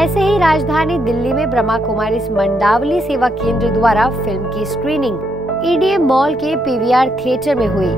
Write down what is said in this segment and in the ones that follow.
ऐसे ही राजधानी दिल्ली में ब्रह्मा कुमारी मंडावली सेवा केंद्र द्वारा फ़िल्म की स्क्रीनिंग ईडीएम मॉल के पीवीआर थिएटर में हुई,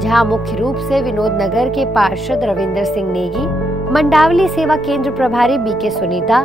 जहाँ मुख्य रूप से विनोद नगर के पार्षद रविंदर सिंह नेगी, मंडावली सेवा केंद्र प्रभारी बी के Sunita,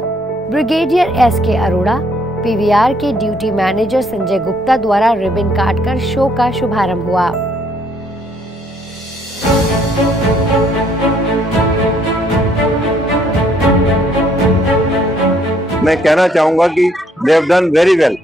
brigadier S K Arora PVR के ड्यूटी मैनेजर संजय गुप्ता द्वारा रिबन काटकर शो का शुभारंभ हुआ। मैं कहना चाहूँगा कि they have done very well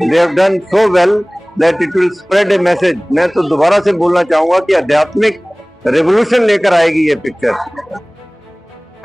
they have done so well that it will spread a message मैं तो दोबारा से बोलना चाहूँगा कि आध्यात्मिक रेवोल्यूशन लेकर आएगी ये पिक्चर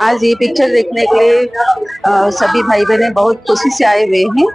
आज ये पिक्चर देखने के लिए सभी भाई बहने बहुत खुशी से आए हुए हैं।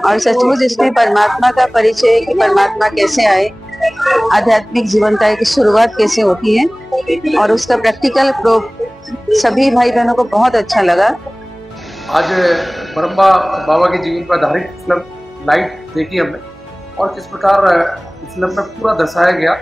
और सचमुच इसमें परमात्मा का परिचय कि परमात्मा कैसे आए, आध्यात्मिक जीवन का एक शुरुआत कैसे होती है। और उसका प्रैक्टिकल प्रूफ सभी भाई बहनों को बहुत अच्छा लगा। आज ब्रह्मा बाबा के जीवन पर आधारित फ़िल्म लाइट देखी हमने और किस प्रकार फ़िल्म में पूरा दर्शाया गया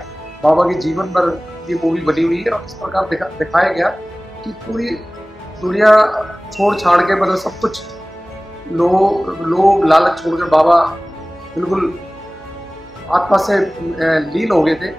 बाबा के जीवन पर ये मूवी बनी हुई है और किस प्रकार दिखा, दिखाया गया कि पूरी दुनिया छोड़ छाड़ के मतलब सब कुछ लोग लोग लालच छोड़कर बाबा बिल्कुल आत्मा से लीन हो गए थे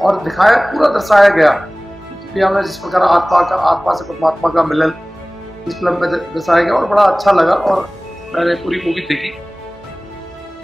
और दिखाया पूरा दर्शाया गया जिस प्रकार आत्मा का आत्मा से परमात्मा का मिलन इस फ़िल्म में दर्शाया गया और बड़ा अच्छा लगा और मैंने पूरी मूवी देखी।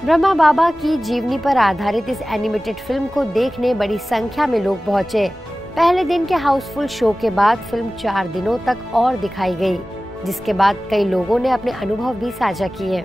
ब्रह्मा बाबा की जीवनी पर आधारित इस एनिमेटेड फ़िल्म को देखने बड़ी संख्या में लोग पहुँचे। पहले दिन के हाउसफुल शो के बाद फ़िल्म चार दिनों तक और दिखाई गई जिसके बाद कई लोगों ने अपने अनुभव भी साझा किए।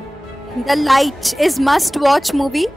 The light is must watch movie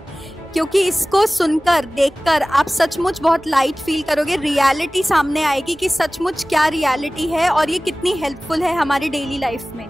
क्योंकि इसको सुनकर देखकर आप सचमुच बहुत लाइट फील करोगे। रियलिटी सामने आएगी कि सचमुच क्या रियलिटी है और ये कितनी हेल्पफुल है हमारी डेली लाइफ में।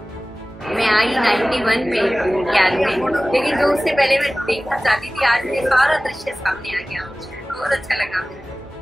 मैं आई 91 में ज्ञान में लेकिन जो उससे पहले मैं देखना चाहती थी आज मुझे सारा दृश्य सामने आ गया बहुत अच्छा लगा।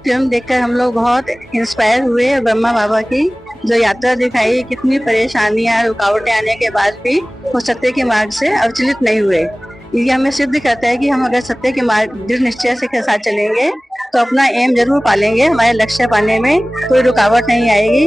फ़िल्म देखकर हम लोग बहुत इंस्पायर हुए ब्रह्मा बाबा की जो यात्रा दिखाई कितनी परेशानियाँ रुकावटें आने के बाद भी वो सत्य के मार्ग से अवचलित नहीं हुए। ये हमें सिद्ध करता है कि हम अगर सत्य के मार्ग दृढ़ निश्चय से के साथ चलेंगे तो अपना एम ज़रूर पालेंगे, हमारे लक्ष्य पाने में कोई रुकावट नहीं आएगी।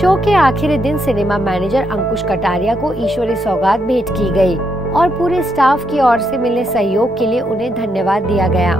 शो के आखिरी दिन सिनेमा मैनेजर अंकुश कटारिया को ईश्वरी सौगात भेंट की गई और पूरे स्टाफ की ओर से मिले सहयोग के लिए उन्हें धन्यवाद दिया गया।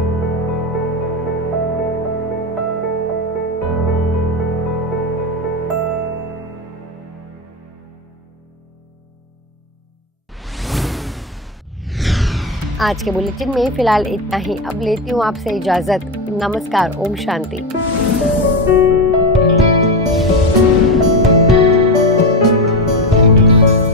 आज के बुलेटिन में फ़िलहाल इतना ही। अब लेती हूँ आपसे इजाज़त। नमस्कार, ओम शांति।